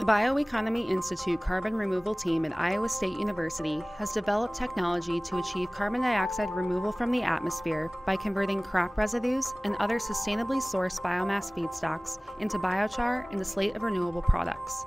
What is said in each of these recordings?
The Bioeconomy Institute carbon removal team at Iowa State University has developed technology to achieve carbon dioxide removal from the atmosphere by converting crop residues and other sustainably sourced biomass feedstocks into biochar and a slate of renewable products.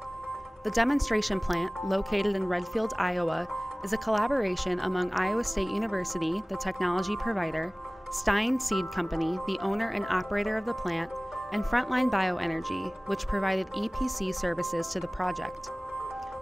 The demonstration plant, located in Redfield, Iowa, is a collaboration among Iowa State University, the technology provider, Stine Seed Company, the owner and operator of the plant, and Frontline Bioenergy, which provided EPC services to the project.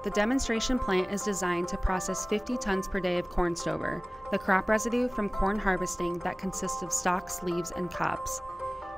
The demonstration plant is designed to process 50 tons per day of corn stover, the crop residue from corn harvesting that consists of stalks, leaves, and cobs.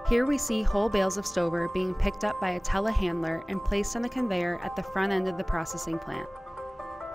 Here we see whole bales of stover being picked up by a telehandler and placed on the conveyor at the front end of the processing plant.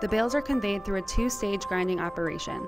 The bales are conveyed through a two stage grinding operation.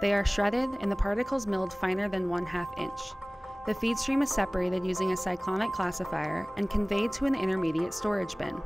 They are shredded and the particles milled finer than one half inch. The feed stream is separated using a cyclonic classifier and conveyed to an intermediate storage bin.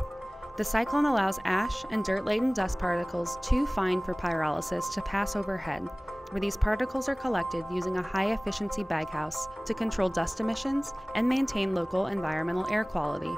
The cyclone allows ash and dirt laden dust particles too fine for pyrolysis to pass overhead, where these particles are collected using a high efficiency baghouse to control dust emissions and maintain local environmental air quality.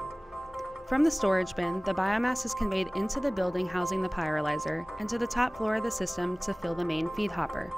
From the storage bin, the biomass is conveyed into the building housing the pyrolyzer and to the top floor of the system to fill the main feed hopper.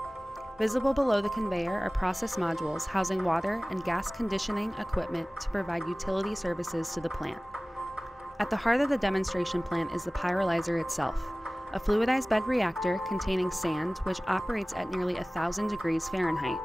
Visible below the conveyor are process modules housing water and gas conditioning equipment to provide utility services to the plant. At the heart of the demonstration plant is the pyrolyzer itself, a fluidized bed reactor containing sand which operates at nearly 1000 degrees Fahrenheit.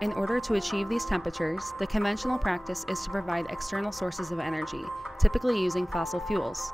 In order to achieve these temperatures, the conventional practice is to provide external sources of energy, typically using fossil fuels.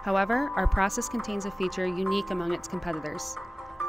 However, our process contains a feature unique among its competitors.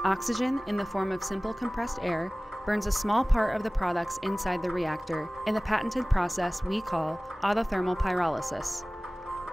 Oxygen, in the form of simple compressed air, burns a small part of the products inside the reactor in the patented process we call autothermal pyrolysis.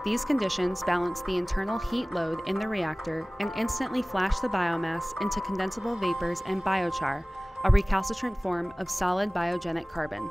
These conditions balance the internal heat load in the reactor and instantly flash the biomass into condensable vapors and biochar, a recalcitrant form of solid biogenic carbon.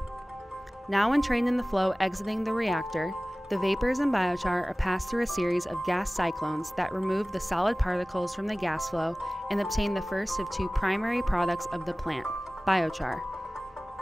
Now entrained in the flow exiting the reactor, the vapors and biochar are passed through a series of gas cyclones that remove the solid particles from the gas flow and obtain the first of two primary products of the plant, biochar.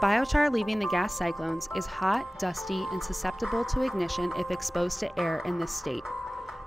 Biochar leaving the gas cyclones is hot, dusty, and susceptible to ignition if exposed to air in this state.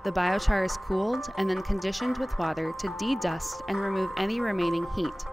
The biochar is cooled and then conditioned with water to de-dust and remove any remaining heat.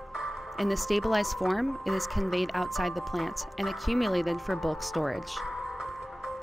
In the stabilized form, it is conveyed outside the plant and accumulated for bulk storage.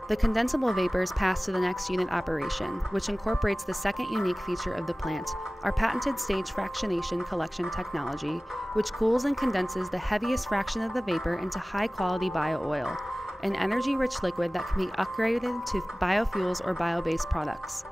The condensable vapors pass to the next unit operation, which incorporates the second unique feature of the plant, our patented stage fractionation collection technology, which cools and condenses the heaviest fraction of the vapor into high quality bio-oil, an energy rich liquid that can be upgraded to biofuels or bio based products.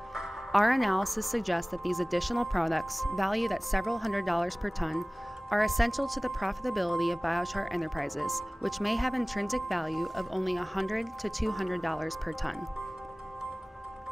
Our analysis suggests that these additional products, valued at several hundred dollars per ton, are essential to the profitability of biochar enterprises, which may have intrinsic value of only 100 to $200 per ton.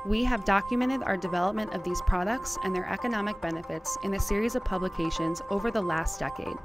We have documented our development of these products and their economic benefits in a series of publications over the last decade.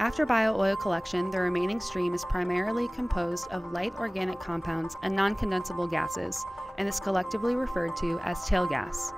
After bio-oil collection, the remaining stream is primarily composed of light organic compounds and non-condensable gases, and is collectively referred to as tail gas.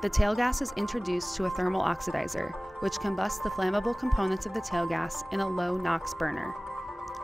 The tail gas is introduced to a thermal oxidizer, which combusts the flammable components of the tail gas in a low NOx burner.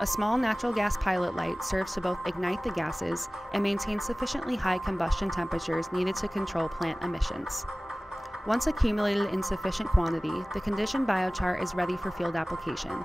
A small natural gas pilot light serves to both ignite the gases and maintain sufficiently high combustion temperatures needed to control plant emissions. Once accumulated in sufficient quantity, the conditioned biochar is ready for field application.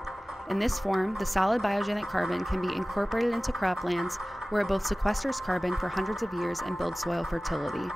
In this form, the solid biogenic carbon can be incorporated into croplands where it both sequesters carbon for hundreds of years and builds soil fertility.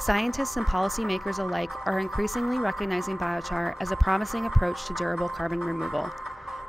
Scientists and policymakers alike are increasingly recognizing biochar as a promising approach to durable carbon removal.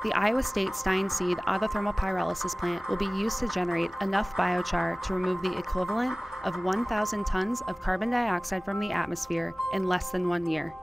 The Iowa State Stine Seed autothermal pyrolysis plant will be used to generate enough biochar to remove the equivalent of 1,000 tons of carbon dioxide from the atmosphere in less than one year.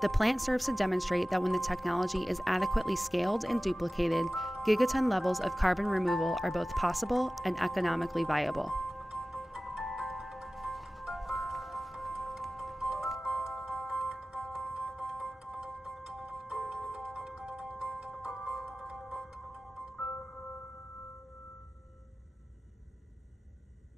The plant serves to demonstrate that when the technology is adequately scaled and duplicated, gigaton levels of carbon removal are both possible and economically viable.